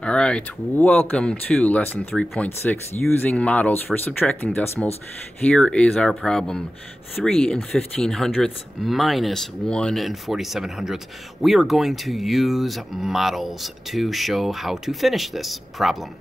All right, welcome to lesson 3.6, using models for subtracting decimals. Here is our problem. 3 and 15 hundredths minus 1 and 47 hundredths. We are going to use models to show how to finish this problem.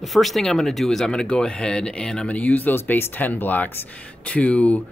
The first thing I'm going to do is I'm going to go ahead and I'm going to use those base 10 blocks to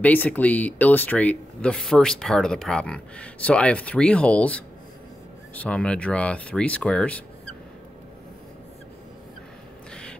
basically illustrate the first part of the problem. So I have three wholes, so I'm going to draw three squares.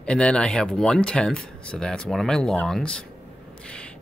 And then I have one tenth, so that's one of my longs.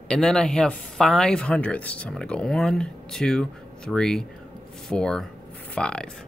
And then I have five hundredths. So I'm going to go one, two, three, four, five.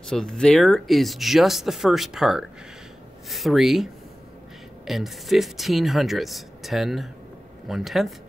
So there is just the first part. Three and fifteen hundredths. Ten, one tenth,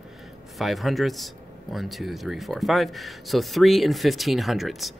five hundredths, one, two, three, four, five. So three and 15 hundredths.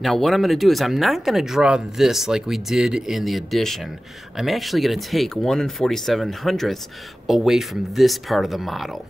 Now what I'm going to do is I'm not going to draw this like we did in the addition. I'm actually going to take one and 47 hundredths away from this part of the model.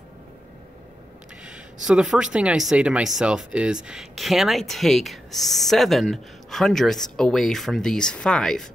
So the first thing I say to myself is, can I take seven hundredths away from these five?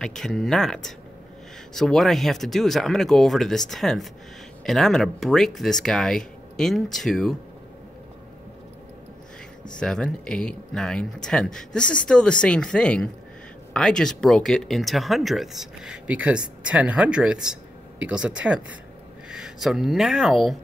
I cannot. So what I have to do is I'm going to go over to this tenth and I'm going to break this guy into 7, 8, 9, 10. This is still the same thing. I just broke it into hundredths because 10 hundredths equals a tenth. So now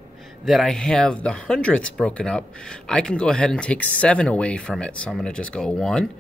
that I have the hundredths broken up, I can go ahead and take 7 away from it. So I'm going to just go 1,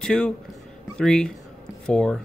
2, 3, 4,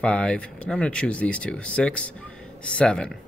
5, and I'm going to choose these two, 6, 7.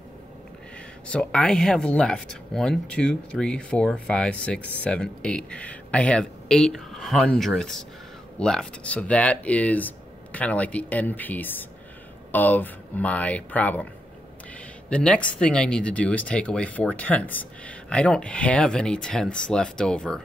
So I have left one, two, three, four, five, six, seven, eight. I have eight hundredths left. So that is kind of like the end piece of my problem. The next thing I need to do is take away four tenths. I don't have any tenths left over.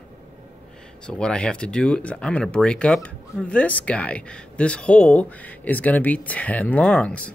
So what I have to do is I'm going to break up this guy. This whole is going to be 10 longs.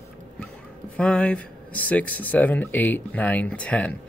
Five, six, seven, eight, nine, ten.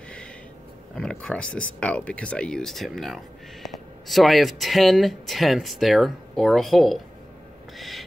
I'm going to cross this out because I used him now. So I have 10 tenths there, or a whole.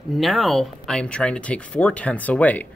Now I'm trying to take 4 tenths away.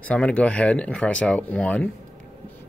So I'm going to go ahead and cross out one,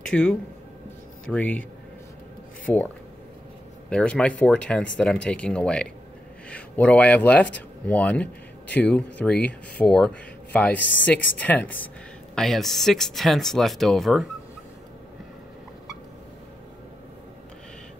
two, three, four. There's my 4 tenths that I'm taking away. What do I have left? One, two, three, four, five, six tenths. I have six tenths left over.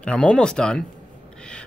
And I'm almost done.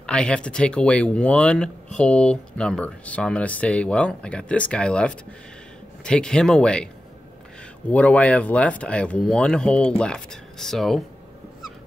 I have to take away one whole number. So I'm going to say, well, I got this guy left. Take him away. What do I have left? I have one whole left. So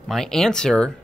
my answer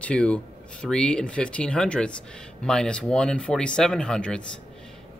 to 3 and 15 hundredths minus 1 and 47 hundredths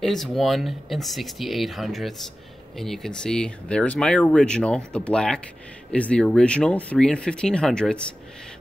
is 1 and 68 hundredths and you can see there's my original. The black is the original 3 and 15 hundredths.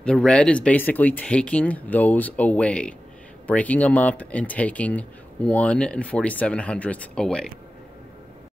The red is basically taking those away, breaking them up and taking 1 and 47 hundredths away.